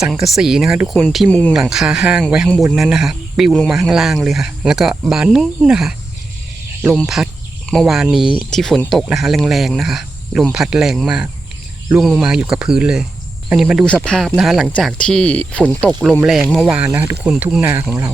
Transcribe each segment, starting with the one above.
สังกะสีนะคะทุกคนที่มุงหลังคาห้างไว้ข้างบนนั้นนะคะปิวลงมาข้างล่างเลยค่ะ แล้วก็บานนู้นนะคะลมพัดเมื่อวานนี้ที่ฝนตกนะคะแรงๆนะคะ ลมพัดแรงมากล่วงลงมาอยู่กับพื้นเลย อันนี้มาดูสภาพนะคะ หลังจากที่ฝนตกลมแรงเมื่อวานนะคะทุกคนทุ่งนาของเรา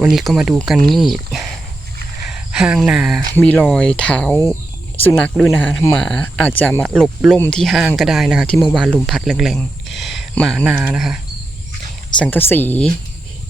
วันนี้ก็มาดูกันนี่ห้างนามีรอยเท้าสุนัขด้วยนะคะหมาอาจจะมาหลบล่มที่ห้างก็ได้นะคะ ที่เมื่อวานลมพัดแรงๆ หมานานะคะ สังกะสี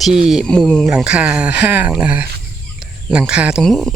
ที่มุงหลังคาห้างนะคะ หลังคาตรงนู้น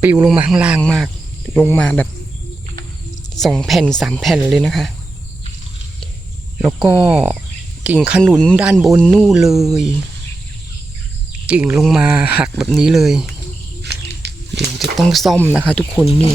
ปลิวลงมาข้างล่างมาก ลงมาแบบสองแผ่นสามแผ่นเลยนะคะ แล้วก็กิ่งขนุนด้านบนนู่นเลย กิ่งลงมาหักแบบนี้เลย เดี๋ยวจะต้องซ่อมนะคะ ทุกคนนี่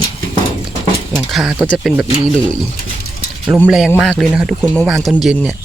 หลังคาก็จะเป็นแบบนี้เลย ลมแรงมากเลยนะคะ ทุกคนเมื่อวานตอนเย็นเนี่ย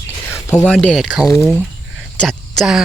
เพราะว่าแดดเขาจัดจ้า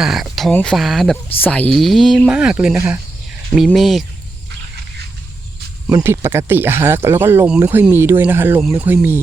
ท้องฟ้าแบบใสมากเลยนะคะ มีเมฆมันผิดปกติอะฮะแล้วก็ลมไม่ค่อยมีด้วยนะคะ ลมไม่ค่อยมี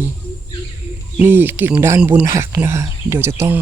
นี่กิ่งด้านบนหักนะคะ เดี๋ยวจะต้อง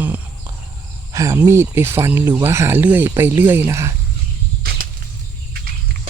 หามีดไปฟันหรือว่าหาเลื่อยไปเลื่อยนะคะ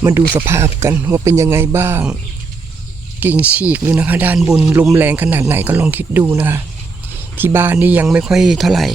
มาดูสภาพกันว่าเป็นยังไงบ้าง กิ่งฉีกเลยนะคะ ด้านบนลมแรงขนาดไหนก็ลองคิดดูนะคะ ที่บ้านนี่ยังไม่ค่อยเท่าไหร่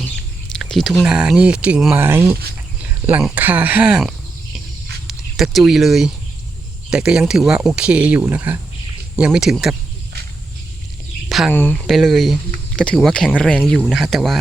ที่ทุ่งนานี่กิ่งไม้ หลังคาห้าง กระจุยเลย แต่ก็ยังถือว่าโอเคอยู่นะคะ ยังไม่ถึงกับพังไปเลย ก็ถือว่าแข็งแรงอยู่นะคะ แต่ว่า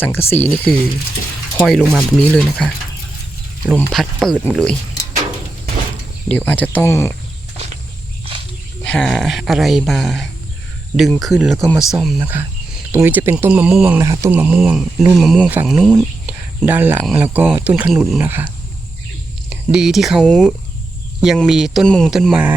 สังกะสีนี่คือห้อยลงมาแบบนี้เลยนะคะ ลมพัดเปิดหมดเลย เดี๋ยวอาจจะต้อง หาอะไรมาดึงขึ้นแล้วก็มาซ่อมนะคะ ตรงนี้จะเป็นต้นมะม่วงนะคะ ต้นมะม่วงนู่นมะม่วงฝั่งนู้น ด้านหลังแล้วก็ต้นขนุนนะคะ ดีที่เขายังมีต้นมงต้นไม้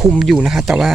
คุมอยู่นะคะ แต่ว่า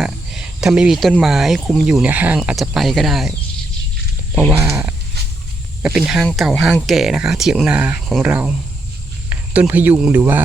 ถ้าไม่มีต้นไม้คุมอยู่เนี่ยห้างอาจจะไปก็ได้ เพราะว่าก็เป็นห้างเก่าห้างแก่นะคะ เถียงนาของเรา ต้นพยุงหรือว่า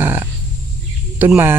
ต้นไม้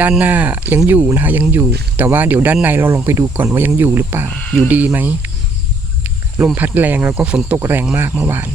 ด้านหน้ายังอยู่นะคะยังอยู่ แต่ว่าเดี๋ยวด้านในเราลองไปดูก่อนว่ายังอยู่หรือเปล่า อยู่ดีไหมลมพัดแรงแล้วก็ฝนตกแรงมากเมื่อวาน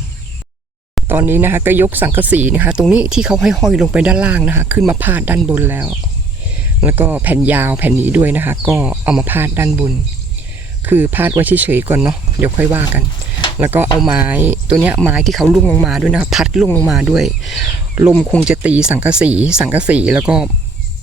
ตอนนี้นะคะก็ยกสังกะสีนะคะ ตรงนี้ที่เขาห้อยลงไปด้านล่างนะคะ ขึ้นมาพาดด้านบนแล้ว แล้วก็แผ่นยาวแผ่นนี้ด้วยนะคะ ก็เอามาพาดด้านบน คือพาดไว้เฉยๆก่อนเนาะเดี๋ยวค่อยว่ากัน แล้วก็เอาไม้ตัวเนี้ยไม้ที่เขาล่วงลงมาด้วยนะคะ พัดล่วงลงมาด้วย ลมคงจะตีสังกะสี สังกะสีแล้วก็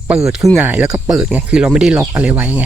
เปิดคือหงายแล้วก็เปิดไงคือเราไม่ได้ล็อกอะไรไว้ไง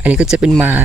อันนี้ก็จะเป็นไม้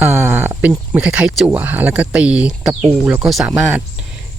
อ่าเป็นเหมือนคล้ายๆจั่วค่ะแล้วก็ตีตะปูแล้วก็สามารถ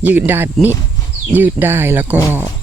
ยืดได้แบบนี้ยืดได้แล้วก็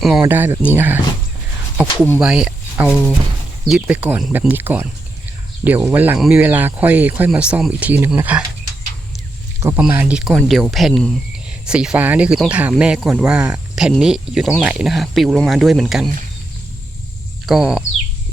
งอได้แบบนี้นะคะเอาคุมไว้เอายึดไปก่อนแบบนี้ก่อน เดี๋ยววันหลังมีเวลาค่อยค่อยมาซ่อมอีกทีหนึ่งนะคะ ก็ประมาณนี้ก่อนเดี๋ยวแผ่นสีฟ้านี่คือต้องถามแม่ก่อนว่า แผ่นนี้อยู่ตรงไหนนะคะ ปิวลงมาด้วยเหมือนกัน ก็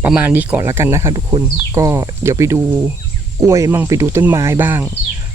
ประมาณนี้ก่อนแล้วกันนะคะทุกคนก็เดี๋ยวไปดูกล้วยมั่งไปดูต้นไม้บ้าง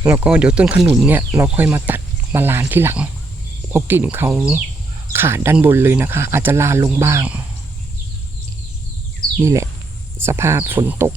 แล้วก็เดี๋ยวต้นขนุนเนี่ยเราค่อยมาตัดมาลานที่หลังเพราะกลิ่นเขาขาดด้านบนเลยนะคะ อาจจะลานลงบ้าง นี่แหละ สภาพฝนตก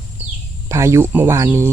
พายุเมื่อวานนี้